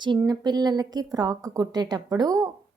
చిన్నపిల్లలకి ఫ్రాక్ కుట్టేటప్పుడు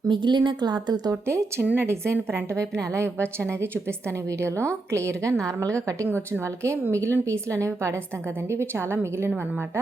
మిగిలిన క్లాతులతోటి చిన్న డిజైన్ ఫ్రంట్ వైపున ఎలా ఇవ్వచ్చు అనేది చూపిస్తాను ఈ వీడియోలో. క్లియర్గా నార్మల్గా కటింగ్ వచ్చిన వాళ్ళకి మిగిలిన పీసులు అనేవి పాడేస్తాం కదండి. ఇవి చాలా మిగిలినవి అనమాట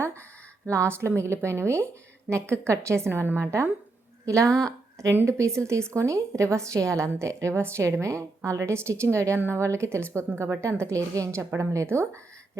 లాస్ట్లో మిగిలిపోయినవి నెక్ కట్ చేసినవి అనమాట ఇలా రెండు పీసులు తీసుకొని రివర్స్ చేయాలి అంతే. రివర్స్ చేయడమే. ఆల్రెడీ స్టిచ్చింగ్ ఐడియా ఉన్న వాళ్ళకి తెలిసిపోతుంది కాబట్టి అంత క్లియర్గా ఏం చెప్పడం లేదు.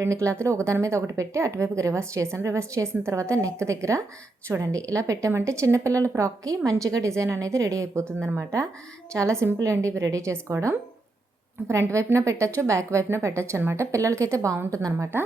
రెండు క్లాత్లు ఒకదాని మీద ఒకటి పెట్టి అటువైపుకి రివర్స్ చేశాను. రివర్స్ చేసిన తర్వాత నెక్ దగ్గర చూడండి ఇలా పెట్టామంటే చిన్నపిల్లల ఫ్రాక్కి మంచిగా డిజైన్ అనేది రెడీ అయిపోతుంది అనమాట చాలా సింపుల్ అండి ఇవి రెడీ చేసుకోవడం. ఫ్రంట్ వైపున పెట్టచ్చు బ్యాక్ వైపున పెట్టచ్చు అనమాట పిల్లలకైతే బాగుంటుందన్నమాట.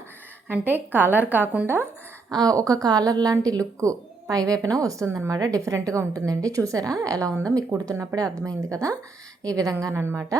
అంటే కాలర్ కాకుండా ఒక కాలర్ లాంటి లుక్ పై వైపున వస్తుందన్నమాట. డిఫరెంట్గా ఉంటుందండి. చూసారా? ఎలా ఉందో మీకు కుడుతున్నప్పుడే అర్థమైంది కదా? ఈ విధంగానమాట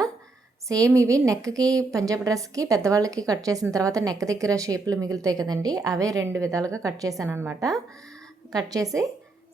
సేమ్ ఇవి నెక్కి పంజాబ్ డ్రెస్కి పెద్దవాళ్ళకి కట్ చేసిన తర్వాత నెక్ దగ్గర షేప్లు మిగులుతాయి కదండి. అవే రెండు విధాలుగా కట్ చేశాను అనమాట కట్ చేసి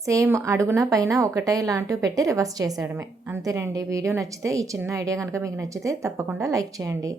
సేమ్ అడుగున పైన ఒకటే లాంటివి పెట్టి రివర్స్ చేసేయడమే. అంతేనండి. వీడియో నచ్చితే ఈ చిన్న ఐడియా కనుక మీకు నచ్చితే తప్పకుండా లైక్ చేయండి.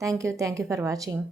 Thank you thank you for watching.